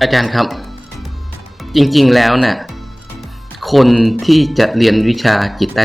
อาจารย์ครับ จริงๆแล้วเนี่ยคนที่จะเรียนวิชาจิตใต้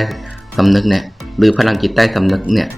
สำนึกเนี่ย หรือพลังจิตใต้สำนึกเนี่ย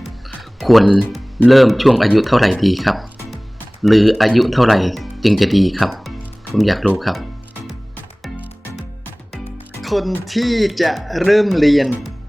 ควรเริ่มช่วงอายุเท่าไหร่ดีครับ หรืออายุเท่าไหร่จึงจะดีครับ ผมอยากรู้ครับ คนที่จะเริ่มเรียน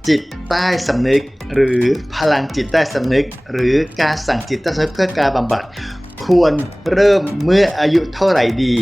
จิตใต้สำนึก หรือพลังจิตใต้สำนึก หรือการสั่งจิตใต้สำนึกเพื่อการบำบัด ควรเริ่มเมื่ออายุเท่าไหร่ดี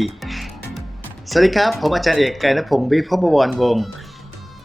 สวัสดีครับ ผมอาจารย์เอกไกรณพงศ์วิพบวรวงศ์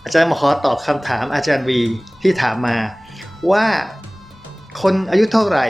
อาจารย์มาขอตอบคำถามอาจารย์วีที่ถามมา ว่าคนอายุเท่าไหร่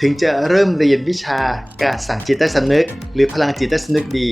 ถึงจะเริ่มเรียนวิชาการสั่งจิตใต้สำนึก หรือพลังจิตใต้สำนึกดี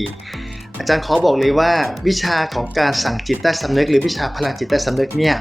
อาจารย์ขอบอกเลยว่าวิชาของการสั่งจิตใต้สำนึก หรือวิชาพลังจิตใต้สำนึกเนี่ย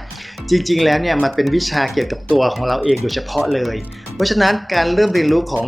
จริง ๆ แล้วเนี่ยมันเป็นวิชาเกี่ยวกับตัวของเราเองโดยเฉพาะเลย เพราะฉะนั้นการเริ่มเรียนรู้ของ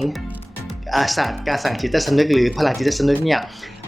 ศาสตร์การสั่งจิตใต้สำนึกหรือพลังจิตใต้สำนึกเนี่ย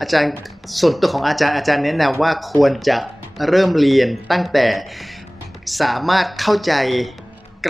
อาจารย์ส่วนตัวของอาจารย์อาจารย์แนะนำว่าควรจะเริ่มเรียนตั้งแต่สามารถเข้าใจ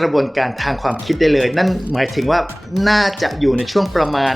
กระบวนการทางความคิดได้เลย นั่นหมายถึงว่าน่าจะอยู่ในช่วงประมาณ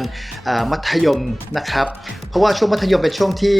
มัธยมนะครับ เพราะว่าช่วงมัธยมเป็นช่วงที่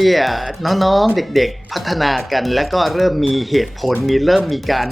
น้องๆเด็กๆพัฒนากัน แล้วก็เริ่มมีเหตุผลมีเริ่มมีการ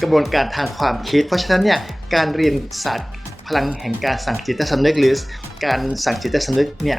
กระบวนการทางความคิด เพราะฉะนั้นเนี่ยการเรียนศาสตร์ ลังแห่งการสั่งจิตใต้สำนึกหรือการสั่งจิตใต้สำนึกเนี่ย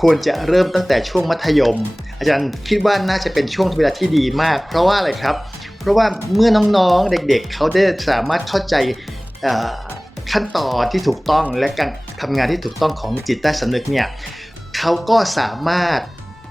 ควรจะเริ่มตั้งแต่ช่วงมัธยม อาจารย์คิดว่าน่าจะเป็นช่วงเวลาที่ดีมาก เพราะว่าอะไรครับ เพราะว่าเมื่อน้องๆเด็กๆ เขาได้สามารถเข้าใจขั้นตอนที่ถูกต้องและการทำงานที่ถูกต้องของจิตใต้สำนึกเนี่ยเขาก็สามารถ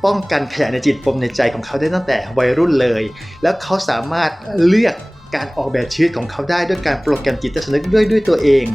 ป้องกันขยะในจิตปมในใจของเขาได้ตั้งแต่วัยรุ่นเลย แล้วเขาสามารถเลือก การออกแบบชีวิตของเขาได้ด้วยการโปรแกรมจิตสำนึกด้วยด้วยตัวเอง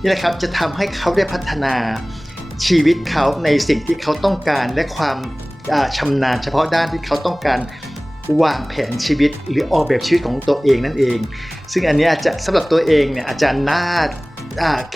นี่แหละครับจะทำให้เขาได้พัฒนาชีวิตเขาในสิ่งที่เขาต้องการและความอ่าชำนาญเฉพาะด้านที่เขาต้องการวางแผนชีวิตหรือออกแบบชีวิตของตัวเองนั่นเอง ซึ่งอันนี้ยจะสำหรับตัวเองเนี่ยอาจารย์น่า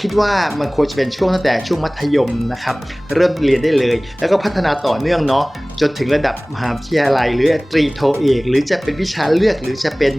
คิดว่ามันควรจะเป็นช่วงตั้งแต่ช่วงมัธยมนะครับเริ่มเรียนได้เลย แล้วก็พัฒนาต่อเนื่องเนาะจนถึงระดับมหาวิทยาลัย หรือตรีโทเอก หรือจะเป็นวิชาเลือกหรือจะเป็น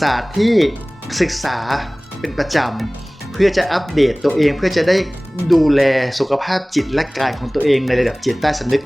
ศาสตร์ที่ศึกษาเป็นประจำ เพื่อจะอัปเดตตัวเองเพื่อจะได้ดูแลสุขภาพจิตและกายของตัวเองในระดับจิตใต้สำนึก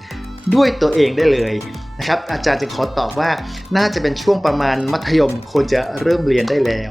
ด้วยตัวเองได้เลยนะครับอาจารย์จึงขอตอบว่าน่าจะเป็นช่วงประมาณมัธยมควรจะเริ่มเรียนได้แล้ว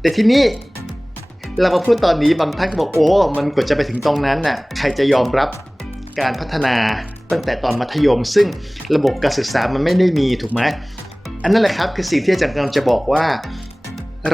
แต่ที่นี้เรามาพูดตอนนี้บางท่านก็บอกโอ้ มันกว่าจะไปถึงตรงนั้นน่ะใครจะยอมรับการพัฒนาตั้งแต่ตอนมัธยม ซึ่งระบบการศึกษามันไม่ได้มีถูกไหม อันนั้นแหละครับคือสิ่งที่อาจารย์กำลังจะบอกว่า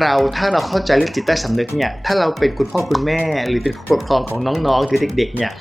เราถ้าเราเข้าใจเรื่องจิตใต้สำนึกเนี่ยถ้าเราเป็นคุณพ่อคุณแม่ หรือเป็นผู้ปกครองของน้องๆหรือเด็ก ๆ เนี่ย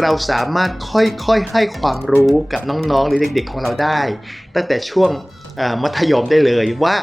เราสามารถค่อยๆให้ความรู้กับน้องๆ หรือเด็ก ๆ ของเราได้ ตั้งแต่ช่วงมัธยมได้เลยว่า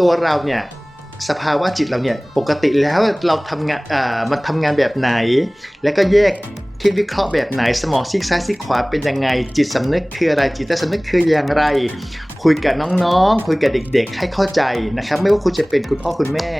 ตัวเราเนี่ยสภาวะจิตเราเนี่ยปกติแล้วเราทำงานมันทำงานแบบไหน แล้วก็แยก คิดวิเคราะห์แบบไหนสมองซีกซ้ายซีกขวาเป็นยังไง จิตสำนึกคืออะไรจิตใต้สำนึกคืออย่างไร คุยกับน้องๆ คุยกับเด็ก ๆ ให้เข้าใจนะครับ ไม่ว่าคุณจะเป็นคุณพ่อคุณแม่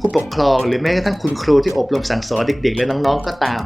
ผู้ปกครอง หรือแม้กระทั่งคุณครูที่อบรมสั่งสอนเด็ก ๆ และน้องๆก็ตาม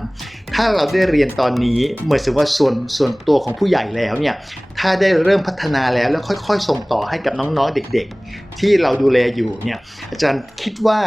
ถ้าเราได้เรียนตอนนี้เหมือนสิว่าส่วนส่วนตัวของผู้ใหญ่แล้วเนี่ยถ้าได้เริ่มพัฒนาแล้วแล้วค่อย ๆ ส่งต่อให้กับน้องๆเด็ก ๆ ที่เราดูแลอยู่เนี่ยอาจารย์คิดว่า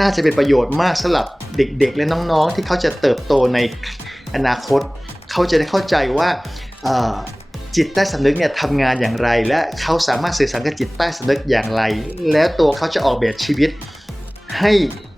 น่าจะเป็นประโยชน์มากสำหรับเด็ก ๆ และน้องๆ ที่เขาจะเติบโตใน อนาคต เขาจะได้เข้าใจว่าจิตใต้สำนึกเนี่ยทำงานอย่างไร และเขาสามารถสื่อสารกับจิตใต้สำนึกอย่างไร แล้วตัวเขาจะออกแบบชีวิต ให้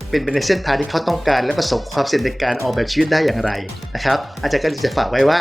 เป็นไปในเส้นทางที่เขาต้องการ และประสบความสำเร็จในการออกแบบชีวิตได้อย่างไรนะครับ อาจารย์ก็จะฝากไว้ว่า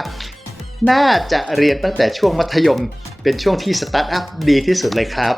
น่าจะเรียนตั้งแต่ช่วงมัธยม เป็นช่วงที่สตาร์ทอัพดีที่สุดเลยครับ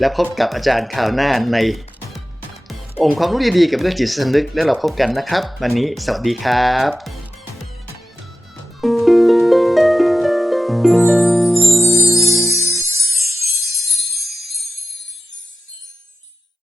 แล้วพบกับอาจารย์ข่าวหน้าในองค์ความรู้ดีๆกับเรื่องจิตสำนึก แล้วเราพบกันนะครับ วันนี้สวัสดีครับ 음.